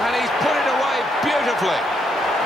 and he's put it away beautifully.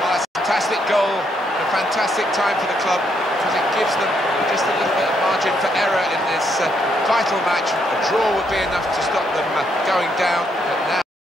Well, that's a fantastic goal, a fantastic time for the club, because it gives them just a little bit of margin for error in this uh, vital match. A draw would be enough to stop